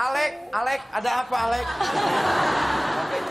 Alek. Alek, ada apa Alek?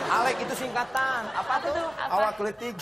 Alek itu singkatan. Apa tuh? Awak kletik.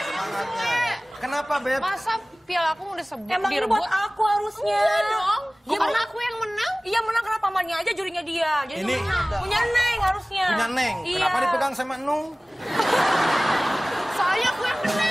Semangatnya. Kenapa, Beb? Masa piala aku udah sebut Emang ini direbut? buat aku harusnya. Iya dong. Bukan menang. aku yang menang. Iya menang kenapa pamannya aja jurinya dia. Jadi Ini menang. punya Neng harusnya. punya Neng. Iya. Kenapa dipegang sama Nung? Soalnya aku yang menang.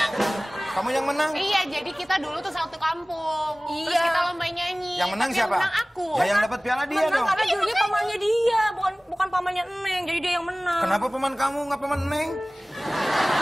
Kamu yang menang? Iya, jadi kita dulu tuh satu kampung. Terus Iya. kita lomba nyanyi. Yang menang Tapi siapa? Yang menang aku. Ya yang dapat piala dia menang dong. karena jurinya pamannya dia, bukan bukan pamannya Neng. Jadi dia yang menang. Kenapa paman kamu nggak paman Neng?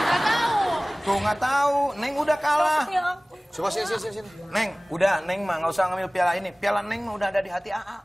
Gak tahu. Tuh nggak tahu. Neng udah kalah. Coba sini, sini, sini. Neng, udah Neng mah nggak usah ngambil piala ini. Piala Neng mah udah ada di hati AA.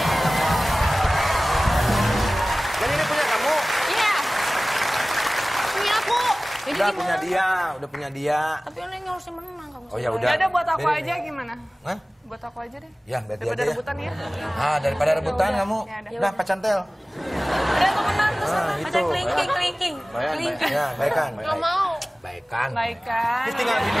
Udah gimana? punya dia, udah punya dia. Tapi Neng harusnya menang kamu. Oh ya udah. Ya udah buat aku aja gimana? Hah? Buat aku aja deh. Ya, berarti Daripada aja ya. rebutan ya. Ah, daripada rebutan kamu. Ya udah. Udah, Pak Cantel. Udah aku menang terus Ah, sama itu. pacar kelingking kelingking. Kelingking. Ya, baikkan. Gak mau. Baikkan. Baik kan? Ini tinggal gini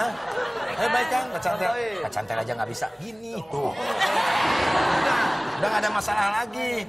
Eh. Pak Cantel. Pak Cantel aja nggak bisa. Gini, tuh. Udah, udah nggak ada masalah lagi.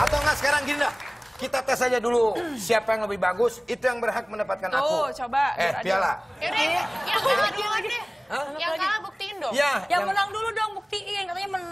Atau enggak sekarang gini dah. Kita tes aja dulu siapa yang lebih bagus, itu yang berhak mendapatkan aku. Tuh, coba. Eh, piala. Yaudah, yang kalah duluan deh. Hah? Yang kalah buktiin dong. Ya, Yang menang dulu dong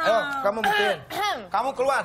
menang. Ayo, kamu buktiin. kamu keluar.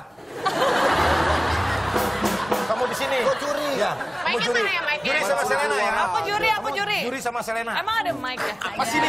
kamu di sini. Kok curi? Ya, kamu juri. mana ya, mic-nya? Juri sama Selena ya. Aku juri, aku juri. Juri sama Selena. Emang ada mic ya? Apa sini?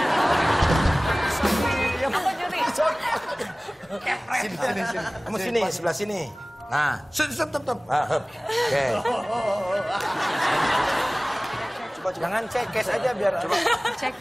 Aku juri. Sini, sini, sini. Kamu sini, sebelah sini. Nah, stop, stop, stop, stop. Ah. Oke. Coba, coba. Jangan cek, cash aja biar. Coba. Cek.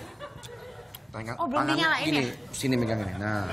Tangan, Oh, belum dinyalain ya? Sini megang ini. Nah,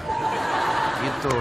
gitu.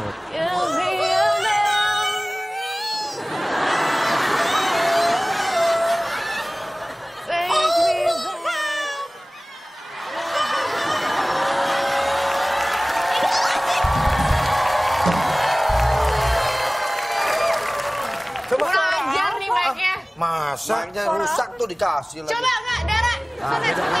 Coba. Kurang ajar nih mic-nya. Masa? Maknya rusak tuh dikasih lagi. Coba enggak, Dara. Ah, Sana, sana.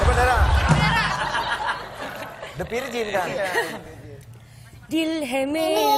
Coba Dara. Dara. The Virgin kan? दिल है मेरा।